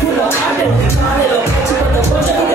Pull up, I don't be my little bitch, but the